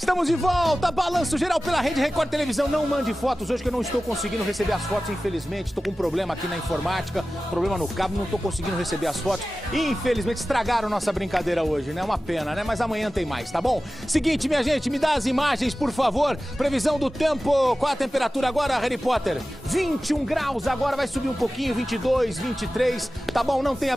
Estamos de volta, balanço geral pela Rede Record Televisão. Não mande fotos hoje que eu não estou conseguindo receber as fotos, infelizmente. Estou com um problema aqui na informática, problema no cabo, não estou conseguindo receber as fotos. Infelizmente estragaram nossa brincadeira hoje, né? Uma pena, né? Mas amanhã tem mais, tá bom? Seguinte, minha gente, me dá as imagens, por favor. Previsão do tempo, qual a temperatura agora, Harry Potter? 21 graus, agora vai subir um pouquinho, 22, 23. Tá bom, não tem a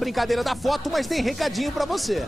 brincadeira da foto, mas tem recadinho para você.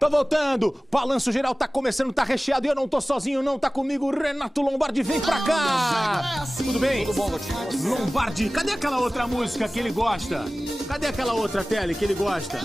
Tô voltando, balanço geral tá começando, tá recheado e eu não tô sozinho, não, tá comigo Renato Lombardi, vem pra cá! Tudo bem? Tudo bom, Gotinho? Lombardi, cadê aquela outra música que ele gosta? Cadê aquela outra tele que ele gosta?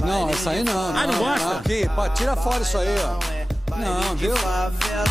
Não, essa aí não. Ah, não gosta? Aqui, pá, tira fora isso aí, ó. Não, viu?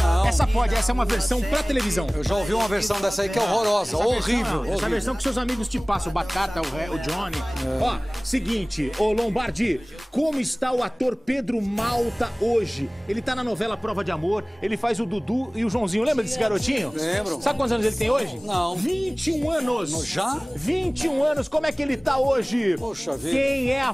Não. Essa pode, essa é uma versão pra televisão. Eu já ouvi uma versão dessa aí que é horrorosa, Essa horrível. versão, essa horrível. versão que seus amigos te passam, o Batata, o, Ré, o Johnny. Ó, seguinte, ô Lombardi, como está o ator Pedro Malta hoje? Ele tá na novela Prova de Amor, ele faz o Dudu e o Joãozinho. Lembra desse garotinho? Lembro. Sabe quantos anos ele tem hoje? Não. 21 anos. Já? 21 anos, como é que ele tá hoje? Poxa vida. Quem é a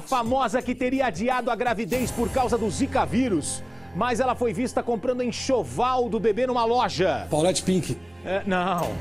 famosa que teria adiado a gravidez por causa do Zika vírus? Mas ela foi vista comprando enxoval do bebê numa loja. Paulette Pink. É, não.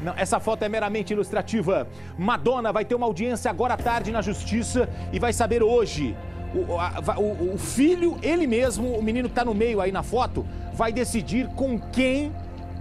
Não, essa foto é meramente ilustrativa. Madonna vai ter uma audiência agora à tarde na justiça e vai saber hoje. O, a- o- o filho, ele mesmo, o menino que tá no meio aí na foto, vai decidir com quem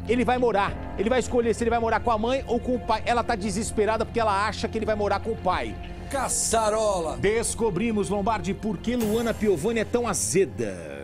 ele vai morar. Ele vai escolher se ele vai morar com a mãe ou com o pai. Ela tá desesperada porque ela acha que ele vai morar com o pai. Caçarola. Descobrimos, Lombardi, por que Luana Piovani é tão azeda.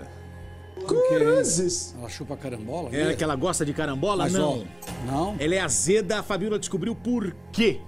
Cruzes. Ela chupa carambola? É que ela gosta de carambola? Mas, não. ó, Não? Ela é azeda, a Fabiola descobriu por quê.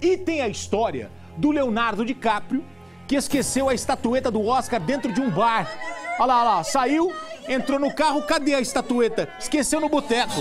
E tem a história do Leonardo DiCaprio, que esqueceu a estatueta do Oscar dentro de um bar. Olha lá, olha lá, saiu, entrou no carro, cadê a estatueta? Esqueceu no boteco.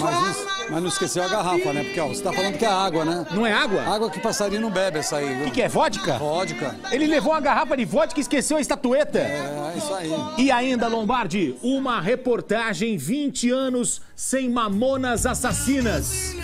Mas não, mas não esqueceu a garrafa, né? Porque, ó, você tá falando que é água, né? Não é água? O Água que passarinho não bebe essa aí, viu? que, que é, vodka? Vodka. Ele levou uma garrafa de vodka e esqueceu a estatueta. É, isso aí. E ainda, Lombardi, uma reportagem 20 anos sem mamonas assassinas.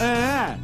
É.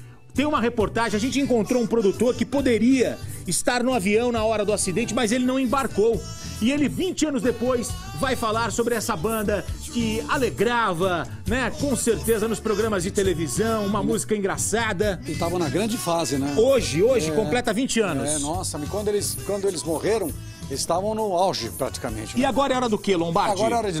Tem uma reportagem, a gente encontrou um produtor que poderia estar no avião na hora do acidente, mas ele não embarcou. E ele, 20 anos depois, vai falar sobre essa banda que alegrava, né, com certeza nos programas de televisão, uma música engraçada. E tava na grande fase, né? Hoje, hoje, É. completa 20 anos. É, nossa, quando eles, quando eles morreram, estavam no auge, praticamente. né? E agora é hora do que, Lombardi? Agora é hora de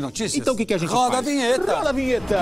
notícias? Então o que, que a gente Roda faz? a vinheta. Roda a vinheta.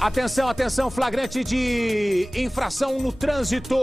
Atenção, atenção, flagrante de infração no trânsito.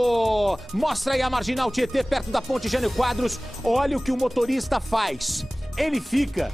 Mostra aí a marginal Tietê, perto da ponte Jânio Quadros. Olha o que o motorista faz. Ele fica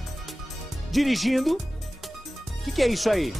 dirigindo. O que, que é isso aí?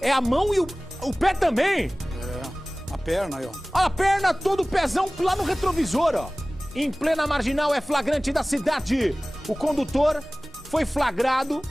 É a mão e o, o pé também. É, a perna aí, ó. A perna, todo o pezão lá no retrovisor, ó. Em plena marginal é flagrante da cidade. O condutor foi flagrado,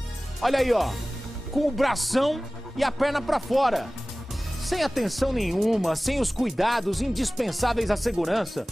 olha aí, ó, com o bração e a perna pra fora. Sem atenção nenhuma, sem os cuidados indispensáveis à segurança.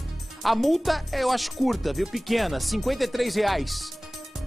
A multa, é, eu acho curta, viu? Pequena, 53 reais.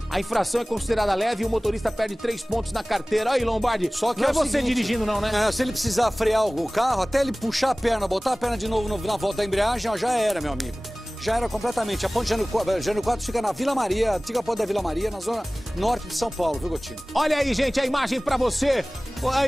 A infração é considerada leve e o motorista perde três pontos na carteira. Aí, Lombardi, Só que não é, o você seguinte, dirigindo não, né? é, se ele precisar frear o carro, até ele puxar a perna, botar a perna de novo no- na volta da embreagem, ó, já era, meu amigo. Já era completamente. A ponte Jânio Qua- Jânio Quadros fica na Vila Maria, antiga ponte da Vila Maria, na zona norte de São Paulo, viu, Gotinho? Olha aí, gente, a imagem pra você.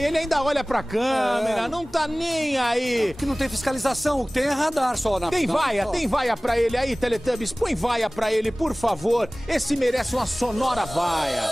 Ele ainda olha pra câmera, É. não tá nem aí. Que não tem fiscalização, tem é radar só na Tem na- vaia, tem vaia pra ele aí, Teletubbies. Põe vaia pra ele, por favor. Esse merece uma sonora vaia.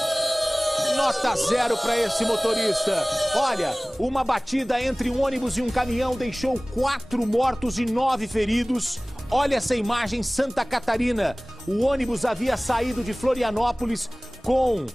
Nota zero pra esse motorista. Olha, uma batida entre um ônibus e um caminhão deixou quatro mortos e nove feridos. Olha essa imagem, Santa Catarina. O ônibus havia saído de Florianópolis com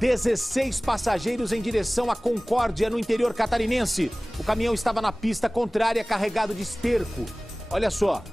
16 passageiros em direção à Concórdia, no interior catarinense. O caminhão estava na pista contrária, carregado de esterco. Olha só,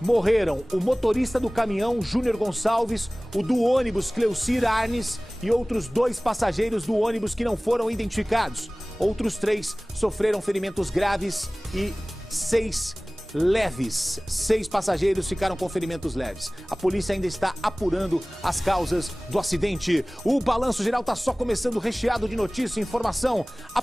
morreram o motorista do caminhão, Júnior Gonçalves, o do ônibus, Cleucir Arnes, e outros dois passageiros do ônibus que não foram identificados. Outros três sofreram ferimentos graves e seis leves. Seis passageiros ficaram com ferimentos leves. A polícia ainda está apurando as causas do acidente. O balanço geral está só começando recheado de notícia e informação. A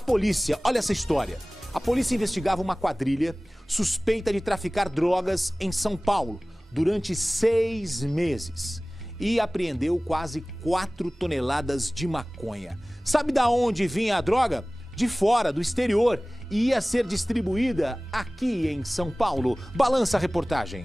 polícia, olha essa história. A polícia investigava uma quadrilha suspeita de traficar drogas em São Paulo. durante seis meses e apreendeu quase 4 toneladas de maconha. Sabe da onde vinha a droga? De fora, do exterior, e ia ser distribuída aqui em São Paulo. Balança a reportagem.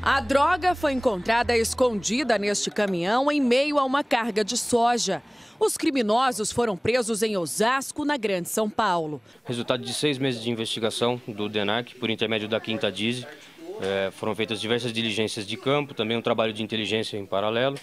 A droga foi encontrada escondida neste caminhão em meio a uma carga de soja. Os criminosos foram presos em Osasco, na Grande São Paulo. Resultado de seis meses de investigação do DENAC, por intermédio da Quinta Dize, é, foram feitas diversas diligências de campo, também um trabalho de inteligência em paralelo.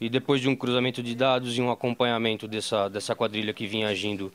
E depois de um cruzamento de dados e um acompanhamento dessa, dessa quadrilha que vinha agindo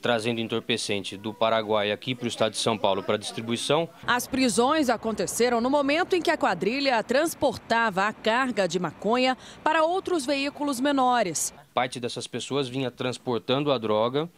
trazendo entorpecente do Paraguai aqui para o estado de São Paulo para distribuição. As prisões aconteceram no momento em que a quadrilha transportava a carga de maconha para outros veículos menores. Parte dessas pessoas vinha transportando a droga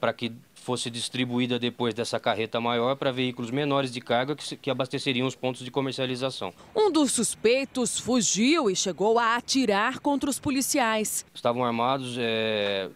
para que fosse distribuída depois dessa carreta maior para veículos menores de carga que, que, abasteceriam os pontos de comercialização. Um dos suspeitos fugiu e chegou a atirar contra os policiais. Estavam armados, é,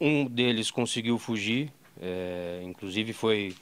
um deles conseguiu fugir, é, inclusive foi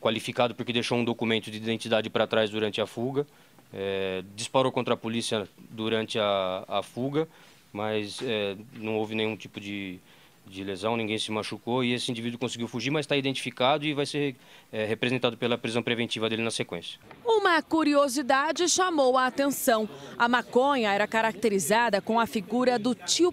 qualificado porque deixou um documento de identidade para trás durante a fuga. É, disparou contra a polícia durante a, a fuga, mas é, não houve nenhum tipo de, de lesão, ninguém se machucou e esse indivíduo conseguiu fugir, mas está identificado e vai ser é, representado pela prisão preventiva dele na sequência. Uma curiosidade chamou a atenção. A maconha era caracterizada com a figura do tio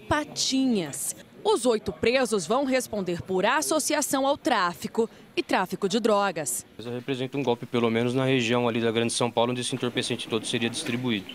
Patinhas. Os oito presos vão responder por associação ao tráfico e tráfico de drogas. Isso representa um golpe, pelo menos na região ali da Grande São Paulo, onde esse entorpecente todo seria distribuído.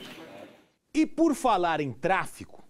E por falar em tráfico,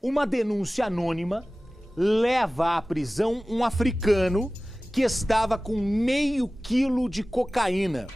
uma denúncia anônima leva à prisão um africano que estava com meio quilo de cocaína.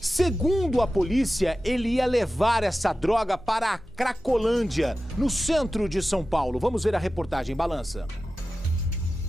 Segundo a polícia, ele ia levar essa droga para a Cracolândia, no centro de São Paulo. Vamos ver a reportagem, balança.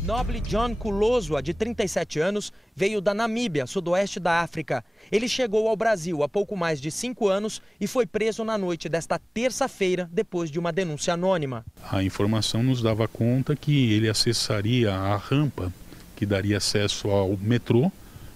Noble John Kulozwa, de 37 anos, veio da Namíbia, sudoeste da África. Ele chegou ao Brasil há pouco mais de cinco anos e foi preso na noite desta terça-feira, depois de uma denúncia anônima. A informação nos dava conta que ele acessaria a rampa que daria acesso ao metrô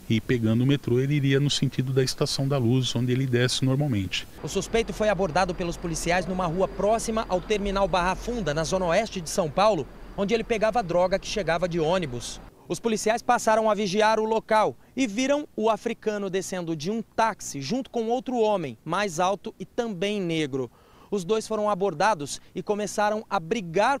e pegando o metrô ele iria no sentido da Estação da Luz, onde ele desce normalmente. O suspeito foi abordado pelos policiais numa rua próxima ao terminal Barra Funda, na zona oeste de São Paulo, onde ele pegava droga que chegava de ônibus. Os policiais passaram a vigiar o local e viram o africano descendo de um táxi junto com outro homem, mais alto e também negro. Os dois foram abordados e começaram a brigar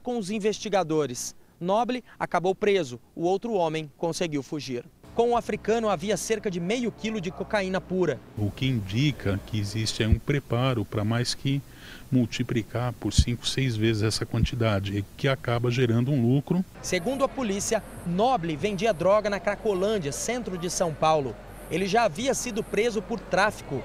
com os investigadores. Noble acabou preso, o outro homem conseguiu fugir. Com o africano havia cerca de meio quilo de cocaína pura. O que indica que existe um preparo para mais que multiplicar por cinco, seis vezes essa quantidade, que acaba gerando um lucro. Segundo a polícia, Noble vendia droga na Cracolândia, centro de São Paulo. Ele já havia sido preso por tráfico.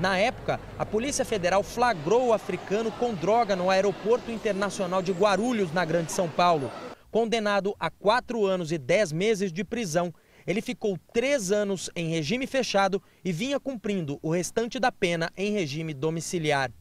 Na época, a Polícia Federal flagrou o africano com droga no Aeroporto Internacional de Guarulhos, na Grande São Paulo. Condenado a quatro anos e dez meses de prisão, ele ficou três anos em regime fechado e vinha cumprindo o restante da pena em regime domiciliar.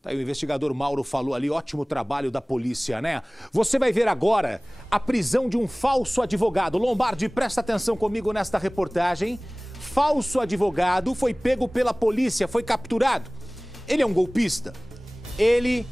Tá aí, o investigador Mauro falou ali, ótimo trabalho da polícia, né? Você vai ver agora a prisão de um falso advogado. Lombardi, presta atenção comigo nesta reportagem. Falso advogado foi pego pela polícia, foi capturado. Ele é um golpista. Ele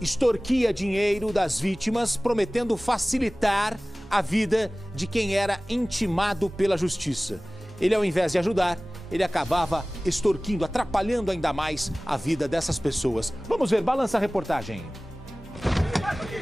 extorquia dinheiro das vítimas, prometendo facilitar a vida de quem era intimado pela justiça. Ele, ao invés de ajudar, ele acabava extorquindo, atrapalhando ainda mais a vida dessas pessoas. Vamos ver, balança a reportagem.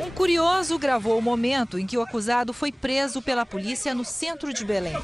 Um curioso gravou o momento em que o acusado foi preso pela polícia no centro de Belém.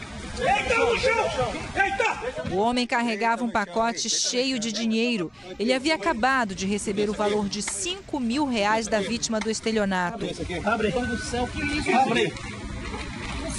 O homem carregava um pacote cheio de dinheiro. Ele havia acabado de receber o valor de 5 mil reais da vítima do estelionato. Abre do céu, que isso? Abre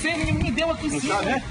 Sei, me deu aqui em cima. Né?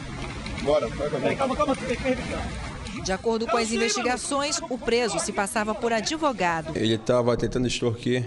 Bora, calma, calma, tem que De acordo com as investigações, o preso se passava por advogado. Ele estava tentando extorquir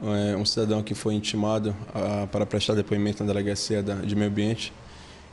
é, um cidadão que foi intimado a, para prestar depoimento na delegacia da, de meio ambiente.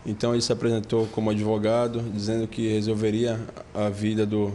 Então ele se apresentou como advogado, dizendo que resolveria a vida do,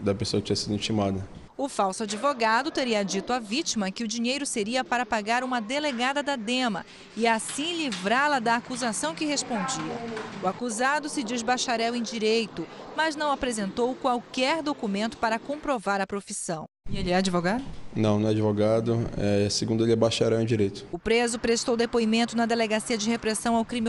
da pessoa que tinha sido intimada. O falso advogado teria dito à vítima que o dinheiro seria para pagar uma delegada da DEMA e assim livrá-la da acusação que respondia. O acusado se diz bacharel em direito, mas não apresentou qualquer documento para comprovar a profissão. E ele é advogado? Não, não é advogado. É, segundo ele, é bacharel em direito. O preso prestou depoimento na Delegacia de Repressão ao Crime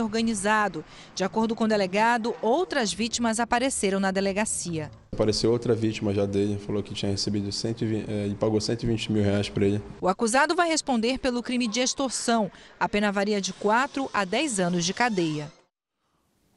Organizado. De acordo com o delegado, outras vítimas apareceram na delegacia. Apareceu outra vítima já dele, falou que tinha recebido 120, é, ele pagou 120 mil reais para ele. O acusado vai responder pelo crime de extorsão. A pena varia de 4 a 10 anos de cadeia.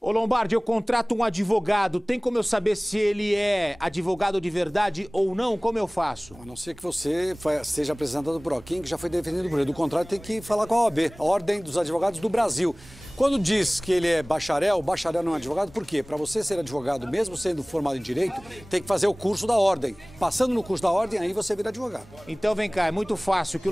Ô Lombardi, eu contrato um advogado. Tem como eu saber se ele é advogado de verdade ou não? Como eu faço? A não ser que você seja apresentado por alguém que já foi defendido por ele. Do contrário, tem que falar com a OAB, a Ordem dos Advogados do Brasil. Quando diz que ele é bacharel, bacharel não é advogado, por quê? Para você ser advogado, mesmo sendo formado em direito, tem que fazer o curso da ordem. Passando no curso da ordem, aí você vira advogado. Então vem cá, é muito fácil o que o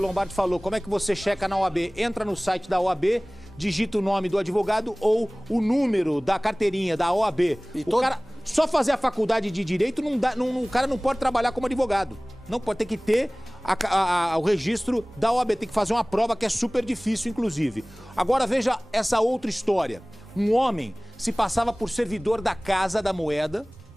Lombardi falou. Como é que você checa na OAB? Entra no site da OAB digita o nome do advogado ou o número da carteirinha da OAB. E o todo... cara só fazer a faculdade de direito não dá, não, o cara não pode trabalhar como advogado. Não pode ter que ter a, a, a, o registro da OAB, tem que fazer uma prova que é super difícil, inclusive. Agora veja essa outra história. Um homem se passava por servidor da Casa da Moeda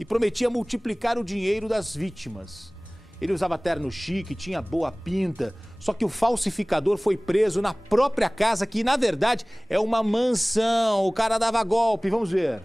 e prometia multiplicar o dinheiro das vítimas. Ele usava terno chique, tinha boa pinta. Só que o falsificador foi preso na própria casa, que na verdade é uma mansão. O cara dava golpe. Vamos ver.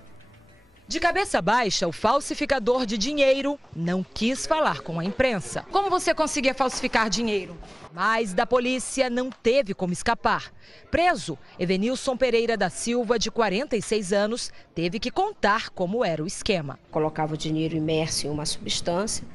De cabeça baixa, o falsificador de dinheiro não quis falar com a imprensa. Como você conseguia falsificar dinheiro? Mas da polícia não teve como escapar. Preso, Evenilson Pereira da Silva, de 46 anos, teve que contar como era o esquema. Colocava o dinheiro imerso em uma substância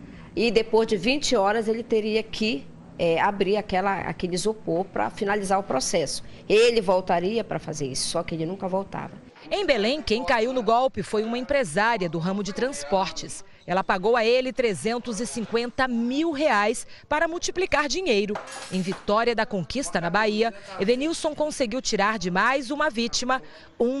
e depois de 20 horas ele teria que é, abrir aquela, aquele isopor para finalizar o processo. Ele voltaria para fazer isso, só que ele nunca voltava. Em Belém, quem caiu no golpe foi uma empresária do ramo de transportes. Ela pagou a ele 350 mil reais para multiplicar dinheiro. Em Vitória da Conquista, na Bahia, Evenilson conseguiu tirar de mais uma vítima um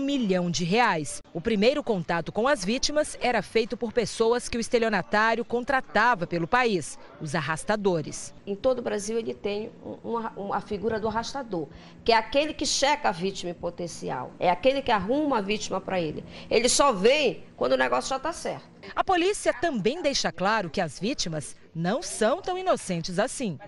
milhão de reais. O primeiro contato com as vítimas era feito por pessoas que o estelionatário contratava pelo país, os arrastadores. Em todo o Brasil ele tem uma, uma figura do arrastador, que é aquele que checa a vítima em potencial, é aquele que arruma a vítima para ele. Ele só vem quando o negócio já está certo. A polícia também deixa claro que as vítimas não são tão inocentes assim.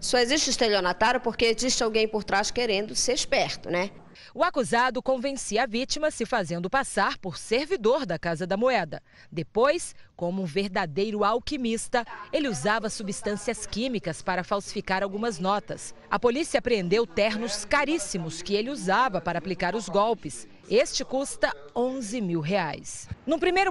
Só existe estelionatário porque existe alguém por trás querendo ser esperto, né? O acusado convencia a vítima se fazendo passar por servidor da Casa da Moeda. Depois, como um verdadeiro alquimista, ele usava substâncias químicas para falsificar algumas notas. A polícia apreendeu ternos caríssimos que ele usava para aplicar os golpes. Este custa 11 mil reais. No primeiro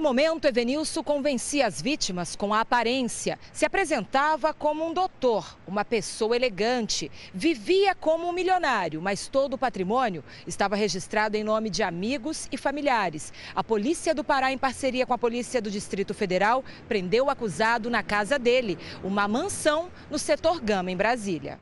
momento, Evenilson convencia as vítimas com a aparência. Se apresentava como um doutor, uma pessoa elegante. Vivia como um milionário, mas todo o patrimônio estava registrado em nome de amigos e familiares. A Polícia do Pará, em parceria com a Polícia do Distrito Federal, prendeu o acusado na casa dele, uma mansão no setor Gama, em Brasília.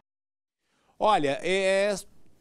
Olha, é,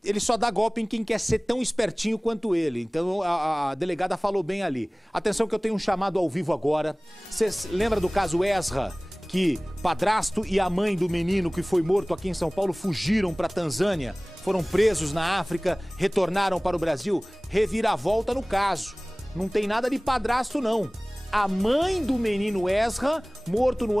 ele só dá golpe em quem quer ser tão espertinho quanto ele. Então a, a delegada falou bem ali. Atenção que eu tenho um chamado ao vivo agora. Você lembra do caso Ezra? Que padrasto e a mãe do menino que foi morto aqui em São Paulo fugiram para Tanzânia, foram presos na África, retornaram para o Brasil. Reviravolta no caso. Não tem nada de padrasto, não. A mãe do menino Ezra, morto no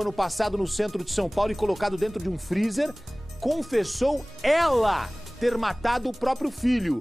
ano passado no centro de São Paulo e colocado dentro de um freezer, confessou ela ter matado o próprio filho.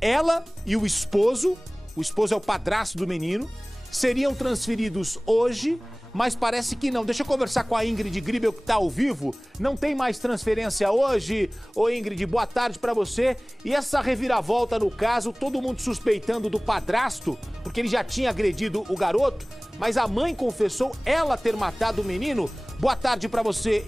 Ela e o esposo, o esposo é o padrasto do menino, seriam transferidos hoje, mas parece que não. Deixa eu conversar com a Ingrid Gribel, que está ao vivo. Não tem mais transferência hoje. Ô Ingrid, boa tarde para você. E essa reviravolta no caso, todo mundo suspeitando do padrasto, porque ele já tinha agredido o garoto, mas a mãe confessou ela ter matado o menino. Boa tarde para você,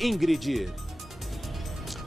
Ingrid.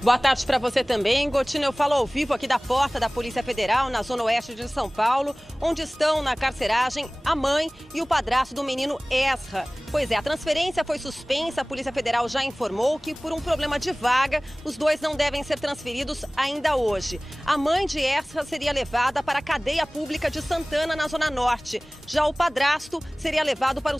Boa tarde para você também. Gotino, eu falo ao vivo aqui da porta da Polícia Federal, na zona oeste de São Paulo, onde estão na carceragem a mãe e o padrasto do menino Esra. Pois é, a transferência foi suspensa. A Polícia Federal já informou que, por um problema de vaga, os dois não devem ser transferidos ainda hoje. A mãe de Esra seria levada para a cadeia pública de Santana, na Zona Norte. Já o padrasto seria levado para o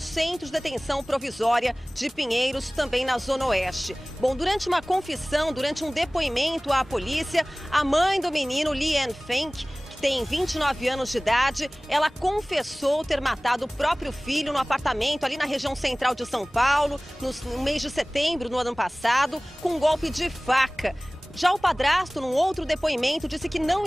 Centro de Detenção Provisória de Pinheiros, também na Zona Oeste. Bom, durante uma confissão, durante um depoimento à polícia, a mãe do menino, Liane Fenck, tem 29 anos de idade. Ela confessou ter matado o próprio filho no apartamento ali na região central de São Paulo, no, mês de setembro do ano passado, com um golpe de faca. Já o padrasto, num outro depoimento, disse que não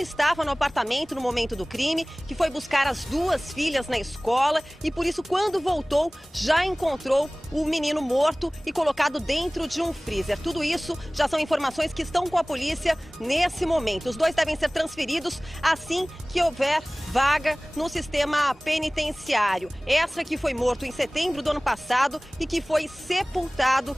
estava no apartamento no momento do crime, que foi buscar as duas filhas na escola e por isso, quando voltou, já encontrou o menino morto e colocado dentro de um freezer. Tudo isso já são informações que estão com a polícia nesse momento. Os dois devem ser transferidos assim que houver vaga no sistema penitenciário. Essa que foi morto em setembro do ano passado e que foi sepultado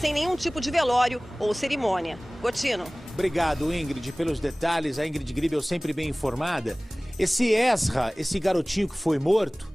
sem nenhum tipo de velório ou cerimônia. Gotino. Obrigado, Ingrid, pelos detalhes. A Ingrid Gribel sempre bem informada. Esse Ezra, esse garotinho que foi morto,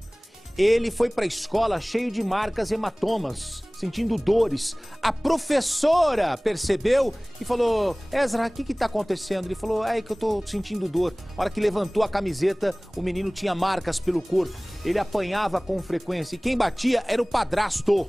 ele foi para a escola cheio de marcas hematomas, sentindo dores. A professora percebeu e falou: Ezra, o que está acontecendo? Ele falou: É que eu estou sentindo dor. A hora que levantou a camiseta, o menino tinha marcas pelo corpo. Ele apanhava com frequência e quem batia era o padrasto.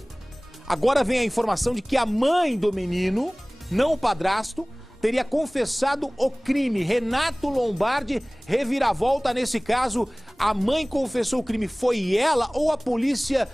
Agora vem a informação de que a mãe do menino, não o padrasto, teria confessado o crime. Renato Lombardi, reviravolta nesse caso. A mãe confessou o crime. Foi ela ou a polícia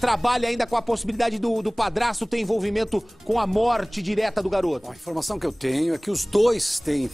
trabalha ainda com a possibilidade do, do padrasto ter envolvimento com a morte direta do garoto? A informação que eu tenho é que os dois têm.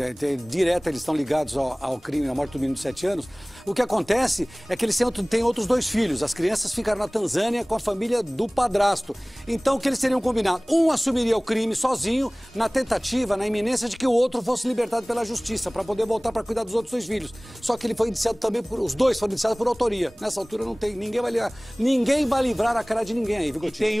Direta, eles estão ligados ao, ao crime, à morte do menino de 7 anos. O que acontece é que eles têm outros dois filhos. As crianças ficaram na Tanzânia com a família do padrasto. Então, o que eles teriam combinado? Um assumiria o crime sozinho, na tentativa, na iminência de que o outro fosse libertado pela justiça, para poder voltar para cuidar dos outros dois filhos. Só que ele foi indiciado também por. Os dois foram indiciados por autoria. Nessa altura não tem. Ninguém vai livrar. Ninguém vai livrar a cara de ninguém aí, viu, E tem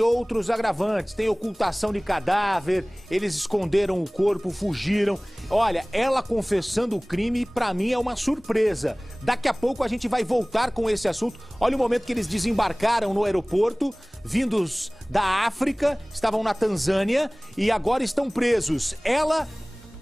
outros agravantes, tem ocultação de cadáver, eles esconderam o corpo, fugiram. Olha, ela confessando o crime, para mim é uma surpresa. Daqui a pouco a gente vai voltar com esse assunto. Olha o momento que eles desembarcaram no aeroporto, vindos da África, estavam na Tanzânia e agora estão presos. Ela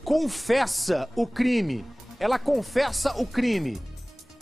confessa o crime. Ela confessa o crime.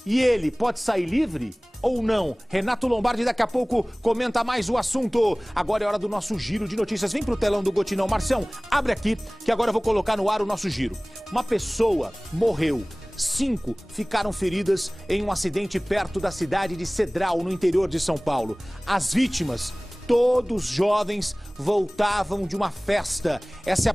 E ele pode sair livre ou não? Renato Lombardi daqui a pouco comenta mais o assunto. Agora é hora do nosso giro de notícias. Vem pro telão do Gotinão. Marcião, abre aqui que agora eu vou colocar no ar o nosso giro. Uma pessoa morreu Cinco ficaram feridas em um acidente perto da cidade de Cedral, no interior de São Paulo. As vítimas todos jovens voltavam de uma festa. Essa é a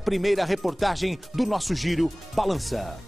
primeira reportagem do nosso Giro Balança.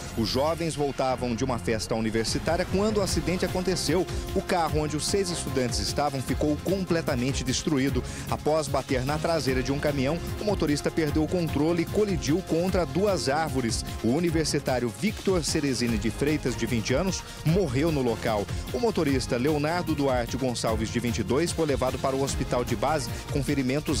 Os jovens voltavam de uma festa universitária quando o acidente aconteceu. O carro onde os seis estudantes estavam ficou completamente destruído. Após bater na traseira de um caminhão, o motorista perdeu o controle e colidiu contra duas árvores. O universitário Victor Cerezini de Freitas, de 20 anos, morreu no local. O motorista Leonardo Duarte Gonçalves, de 22, foi levado para o hospital de base com ferimentos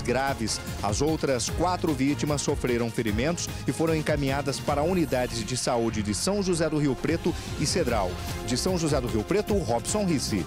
graves. As outras quatro vítimas sofreram ferimentos e foram encaminhadas para unidades de saúde de São José do Rio Preto e Cedral. De São José do Rio Preto, Robson Ricci.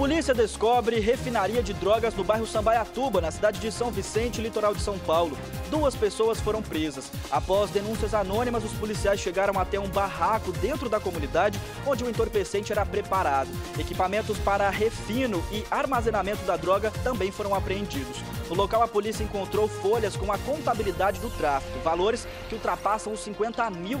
Polícia descobre refinaria de drogas no bairro Sambaiatuba, na cidade de São Vicente, litoral de São Paulo. Duas pessoas foram presas. Após denúncias anônimas, os policiais chegaram até um barraco dentro da comunidade, onde o entorpecente era preparado. Equipamentos para refino e armazenamento da droga também foram apreendidos. No local, a polícia encontrou folhas com a contabilidade do tráfico, valores que ultrapassam os 50 mil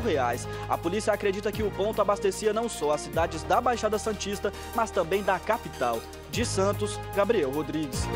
reais. A polícia acredita que o ponto abastecia não só as cidades da Baixada Santista, mas também da capital. De Santos, Gabriel Rodrigues.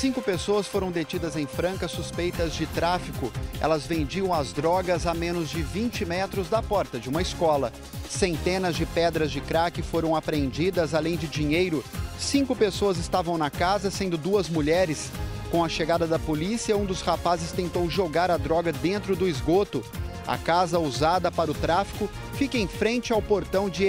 Cinco pessoas foram detidas em Franca suspeitas de tráfico. Elas vendiam as drogas a menos de 20 metros da porta de uma escola. Centenas de pedras de crack foram apreendidas, além de dinheiro. Cinco pessoas estavam na casa, sendo duas mulheres. Com a chegada da polícia, um dos rapazes tentou jogar a droga dentro do esgoto. A casa usada para o tráfico fica em frente ao portão de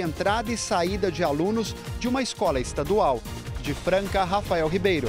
entrada e saída de alunos de uma escola estadual. De Franca, Rafael Ribeiro.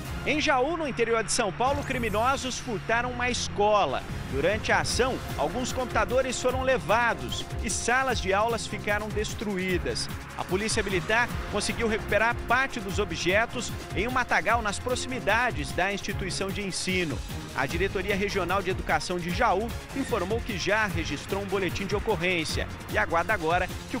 Em Jaú, no interior de São Paulo, criminosos furtaram uma escola. Durante a ação, alguns computadores foram levados e salas de aulas ficaram destruídas. A Polícia Militar conseguiu recuperar parte dos objetos em um matagal nas proximidades da instituição de ensino. A Diretoria Regional de Educação de Jaú informou que já registrou um boletim de ocorrência e aguarda agora que o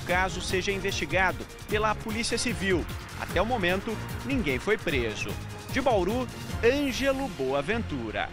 caso seja investigado pela Polícia Civil. Até o momento, ninguém foi preso. De Bauru, Ângelo Boaventura.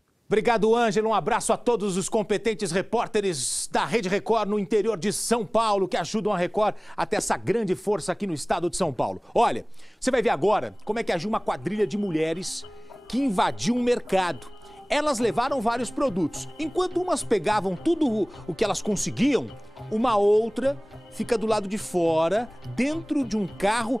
Obrigado, Ângelo. Um abraço a todos os competentes repórteres da Rede Record no interior de São Paulo que ajudam a Record a ter essa grande força aqui no estado de São Paulo. Olha, você vai ver agora como é que agiu uma quadrilha de mulheres que invadiu um mercado. Elas levaram vários produtos. Enquanto umas pegavam tudo o que elas conseguiam, uma outra fica do lado de fora, dentro de um carro,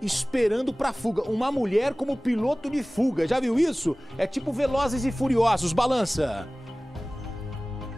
esperando para fuga. Uma mulher como piloto de fuga. Já viu isso? É tipo Velozes e Furiosos. Balança.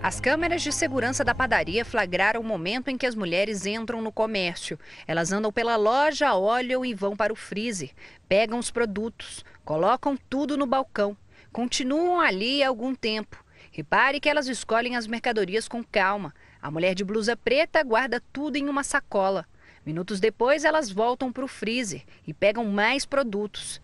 As câmeras de segurança da padaria flagraram o momento em que as mulheres entram no comércio. Elas andam pela loja, olham e vão para o freezer. Pegam os produtos, colocam tudo no balcão. Continuam ali há algum tempo. Repare que elas escolhem as mercadorias com calma. A mulher de blusa preta guarda tudo em uma sacola. Minutos depois, elas voltam para o freezer e pegam mais produtos.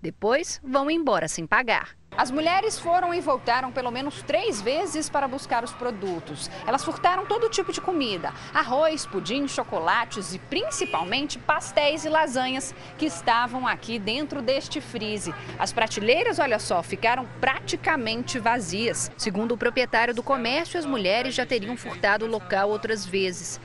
Depois, vão embora sem pagar. As mulheres foram e voltaram pelo menos três vezes para buscar os produtos. Elas furtaram todo tipo de comida: arroz, pudim, chocolates e principalmente pastéis e lasanhas que estavam aqui dentro deste freezer. As prateleiras, olha só, ficaram praticamente vazias. Segundo o proprietário do comércio, as mulheres já teriam furtado o local outras vezes.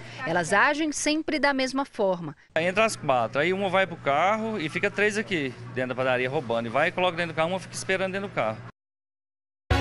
Elas agem sempre da mesma forma. Entra as quatro, aí uma vai pro carro e fica três aqui dentro da padaria roubando. E vai e coloca dentro do carro, uma fica esperando dentro do carro.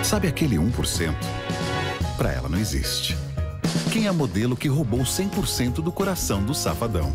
Sabe aquele 1%? Para ela não existe. Quem é a modelo que roubou 100% do coração do safadão?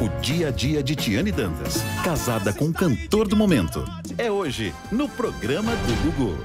O dia a dia de Tiane Dantas, casada com o cantor do momento. É hoje, no programa do Gugu.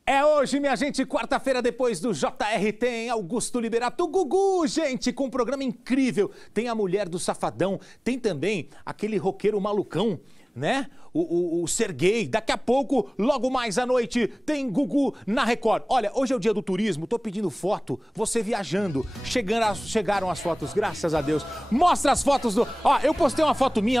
É hoje, minha gente, quarta-feira depois do JR tem Augusto Liberato, Gugu, gente, com um programa incrível. Tem a mulher do Safadão, tem também aquele roqueiro malucão, né? O, o, o ser gay. Daqui a pouco, logo mais à noite, tem Gugu na Record. Olha, hoje é o dia do turismo, tô pedindo foto, você viajando. Chegando, chegaram as fotos, graças a Deus. Mostra as fotos do. Ó, eu postei uma foto minha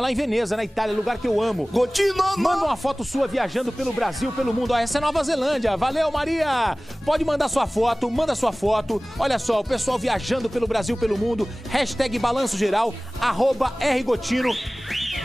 lá em Veneza, na Itália, lugar que eu amo. Gotino! Manda uma foto sua viajando pelo Brasil, pelo mundo. Ó, essa é Nova Zelândia. Valeu, Maria! Pode mandar sua foto, manda sua foto. Olha só, o pessoal viajando pelo Brasil, pelo mundo. Hashtag Balanço Geral, arroba Rgotino.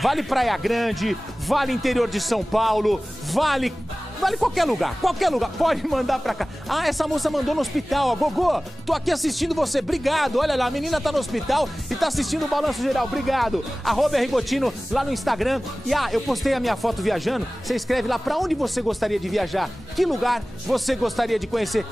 Vale Praia Grande, vale interior de São Paulo, vale Vale qualquer lugar, qualquer lugar. Pode mandar pra cá. Ah, essa moça mandou no hospital. Ó, Gogô, tô aqui assistindo você. Obrigado. Olha lá, a menina tá no hospital e tá assistindo o Balanço Geral. Obrigado. Arroba Rigotino lá no Instagram. E ah, eu postei a minha foto viajando. Você escreve lá pra onde você gostaria de viajar. Que lugar você gostaria de conhecer.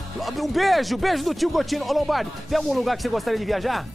Um beijo, beijo do tio Gotino. Ô, Lombardi, tem algum lugar que você gostaria de viajar?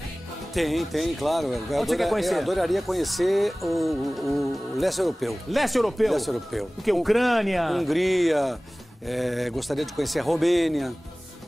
Tem, tem, claro. Eu, Onde você quer conhecer? eu adoraria conhecer o, o, o leste europeu. Leste europeu? Leste europeu. O que? Ucrânia? Hungria. é, gostaria de conhecer a Romênia.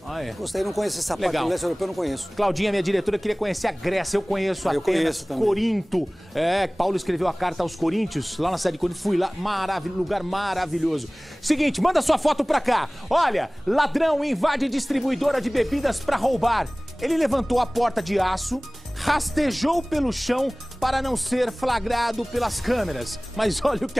Ah, é. Gostei, não conheço essa parte do leste europeu, não conheço. Claudinha, minha diretora, queria conhecer a Grécia. Eu conheço a Eu conheço também. Corinto. É, Paulo escreveu a carta aos Coríntios, lá na cidade de Corinto. Fui lá, maravilhoso, lugar maravilhoso. Seguinte, manda sua foto pra cá. Olha, ladrão invade distribuidora de bebidas pra roubar. Ele levantou a porta de aço, rastejou pelo chão para não ser flagrado pelas câmeras. Mas olha o que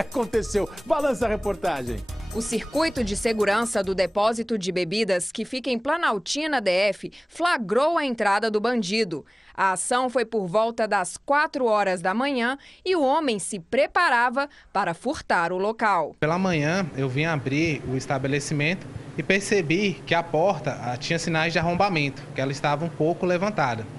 aconteceu. Balança a reportagem. O circuito de segurança do depósito de bebidas, que fica em Planaltina DF, flagrou a entrada do bandido. A ação foi por volta das 4 horas da manhã e o homem se preparava para furtar o local. Pela manhã, eu vim abrir o estabelecimento e percebi que a porta ah, tinha sinais de arrombamento, que ela estava um pouco levantada.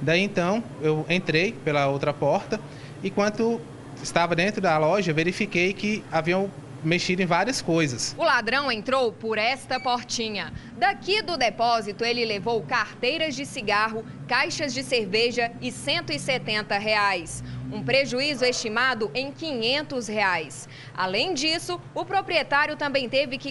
Daí então, eu entrei pela outra porta e quando estava dentro da loja, verifiquei que haviam mexido em várias coisas. O ladrão entrou por esta portinha. Daqui do depósito, ele levou carteiras de cigarro, caixas de cerveja e 170 reais. Um prejuízo estimado em 500 reais. Além disso, o proprietário também teve que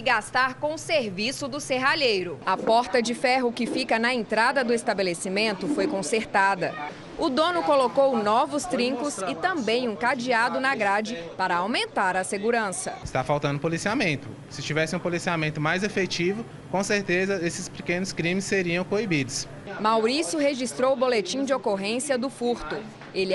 gastar com o serviço do serralheiro. A porta de ferro que fica na entrada do estabelecimento foi consertada. O dono colocou novos trincos e também um cadeado na grade para aumentar a segurança. Está faltando policiamento. Se tivesse um policiamento mais efetivo, com certeza esses pequenos crimes seriam coibidos. Maurício registrou o boletim de ocorrência do furto. Ele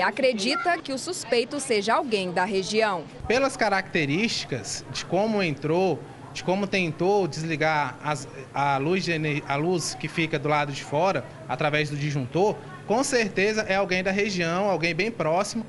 acredita que o suspeito seja alguém da região. Pelas características de como entrou, de como tentou desligar as, a, luz de, a luz que fica do lado de fora, através do disjuntor, com certeza é alguém da região, alguém bem próximo.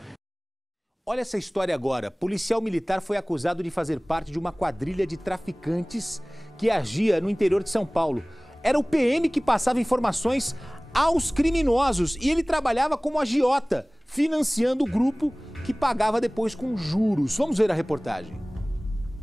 Olha essa história agora. Policial militar foi acusado de fazer parte de uma quadrilha de traficantes que agia no interior de São Paulo. Era o PM que passava informações aos criminosos e ele trabalhava como agiota, financiando o grupo que pagava depois com juros. Vamos ver a reportagem.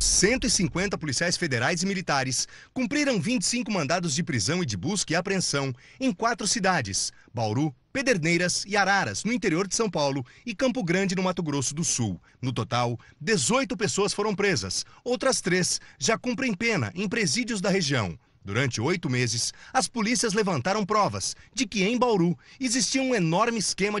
150 policiais federais e militares cumpriram 25 mandados de prisão e de busca e apreensão em quatro cidades: Bauru, Pederneiras e Araras, no interior de São Paulo, e Campo Grande, no Mato Grosso do Sul. No total, 18 pessoas foram presas. Outras três já cumprem pena em presídios da região. Durante oito meses, as polícias levantaram provas de que em Bauru existia um enorme esquema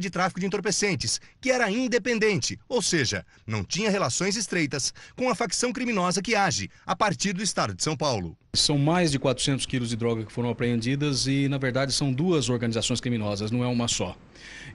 de tráfico de entorpecentes, que era independente, ou seja, não tinha relações estreitas com a facção criminosa que age a partir do estado de São Paulo. São mais de 400 quilos de droga que foram apreendidas e, na verdade, são duas organizações criminosas, não é uma só.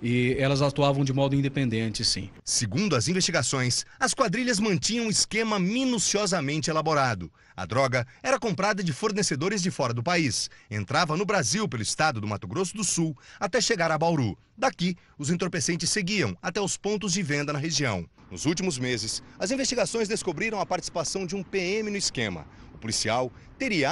E elas atuavam de modo independente, sim. Segundo as investigações, as quadrilhas mantinham um esquema minuciosamente elaborado. A droga era comprada de fornecedores de fora do país, entrava no Brasil pelo estado do Mato Grosso do Sul até chegar a Bauru. Daqui, os entorpecentes seguiam até os pontos de venda na região. Nos últimos meses, as investigações descobriram a participação de um PM no esquema policial teria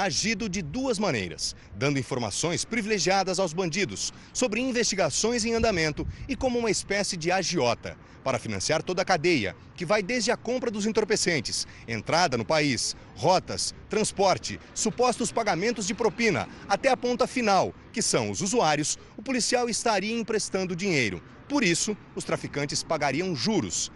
agido de duas maneiras, dando informações privilegiadas aos bandidos sobre investigações em andamento e como uma espécie de agiota, para financiar toda a cadeia, que vai desde a compra dos entorpecentes, entrada no país, rotas, transporte, supostos pagamentos de propina, até a ponta final, que são os usuários, o policial estaria emprestando dinheiro. Por isso, os traficantes pagariam juros.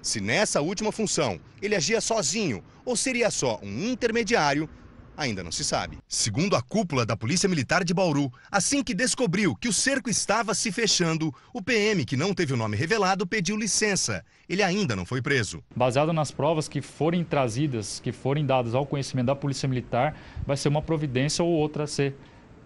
Se nessa última função ele agia sozinho ou seria só um intermediário, ainda não se sabe. Segundo a cúpula da Polícia Militar de Bauru, assim que descobriu que o cerco estava se fechando, o PM, que não teve o nome revelado, pediu licença. Ele ainda não foi preso. Baseado nas provas que forem trazidas, que forem dadas ao conhecimento da Polícia Militar, vai ser uma providência ou outra a ser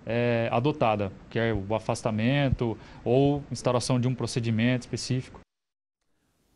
é, adotada, que é o afastamento ou instauração de um procedimento específico.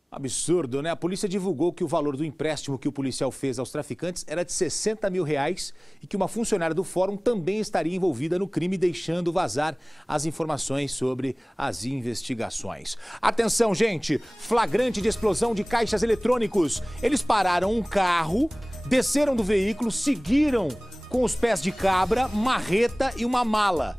Absurdo, né? A polícia divulgou que o valor do empréstimo que o policial fez aos traficantes era de 60 mil reais e que uma funcionária do fórum também estaria envolvida no crime, deixando vazar as informações sobre as investigações. Atenção, gente! Flagrante de explosão de caixas eletrônicos. Eles pararam um carro, desceram do veículo, seguiram com os pés de cabra, marreta e uma mala.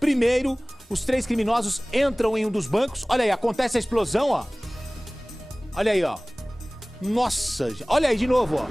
Primeiro, os três criminosos entram em um dos bancos. Olha aí, acontece a explosão, ó. Olha aí, ó. Nossa, olha aí de novo, ó.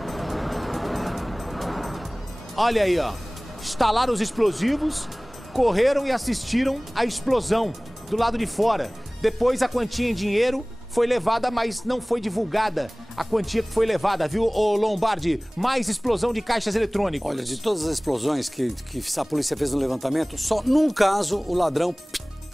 Olha aí, ó. Instalaram os explosivos, correram e assistiram à explosão do lado de fora. Depois a quantia em dinheiro foi levada, mas não foi divulgada a quantia que foi levada, viu, ô Lombardi? Mais explosão de caixas eletrônicos. Olha, de todas as explosões que, que a polícia fez no levantamento, só num caso o ladrão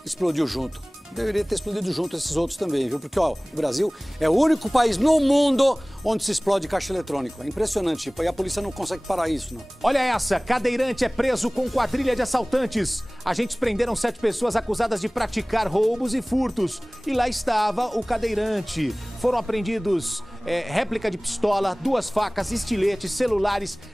explodiu junto deveria ter explodido junto esses outros também, viu? Porque ó, o Brasil é o único país no mundo onde se explode caixa eletrônico. É impressionante, tipo, e a polícia não consegue parar isso, não. Olha essa, cadeirante é preso com quadrilha de assaltantes. Agentes prenderam sete pessoas acusadas de praticar roubos e furtos. E lá estava o cadeirante. Foram apreendidos é, réplica de pistola, duas facas, estiletes, celulares,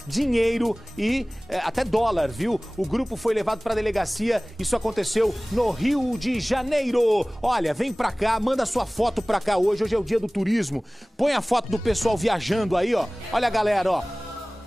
dinheiro e é, até dólar, viu? O grupo foi levado para a delegacia. Isso aconteceu no Rio de Janeiro. Olha, vem pra cá, manda sua foto pra cá hoje. Hoje é o dia do turismo. Põe a foto do pessoal viajando aí, ó. Olha, galera, ó.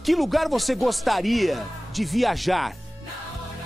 Que lugar você gostaria de viajar?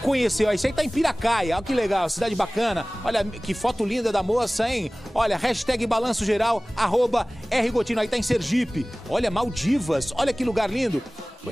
Conheceu. Isso aí tá em Piracaia, olha que legal, cidade bacana. Olha que foto linda da moça, hein? Olha, hashtag balanço geral, arroba Rgotino, aí tá em Sergipe. Olha, Maldivas, olha que lugar lindo.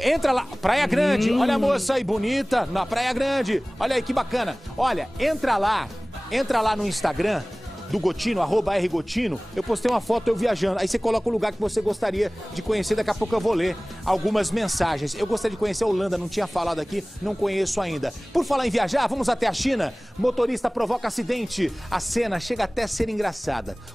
Entra lá, Praia Grande, hum. olha a moça aí, bonita, na Praia Grande. Olha aí que bacana. Olha, entra lá, entra lá no Instagram do Gotino, arroba R Gotino, eu postei uma foto eu viajando. Aí você coloca o lugar que você gostaria de conhecer, daqui a pouco eu vou ler algumas mensagens. Eu gostaria de conhecer a Holanda, não tinha falado aqui, não conheço ainda. Por falar em viajar, vamos até a China. Motorista provoca acidente. A cena chega até a ser engraçada.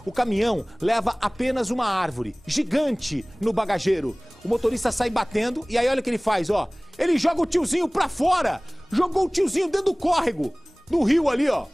O caminhão leva apenas uma árvore, gigante, no bagageiro. O motorista sai batendo e aí olha o que ele faz, ó. Ele joga o tiozinho pra fora. Jogou o tiozinho dentro do córrego do rio ali, ó.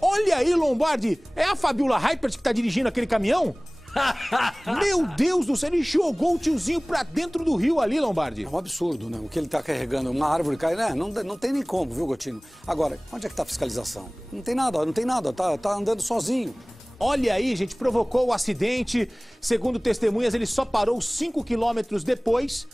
Olha aí, Lombardi. É a Fabiola Hypert que tá dirigindo aquele caminhão? Meu Deus do céu, ele jogou o tiozinho pra dentro do rio ali, Lombardi. É um absurdo, né? O que ele tá carregando, uma árvore cai, né? Não, não tem nem como, viu, Gotino? Agora, onde é que tá a fiscalização? Não tem nada, não tem nada, tá, tá andando sozinho. Olha aí, gente, provocou o acidente. Segundo testemunhas, ele só parou 5 quilômetros depois,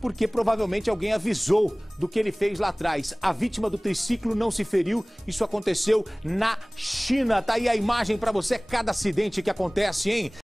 porque provavelmente alguém avisou do que ele fez lá atrás. A vítima do triciclo não se feriu. Isso aconteceu na China. Tá aí a imagem para você, cada acidente que acontece, hein?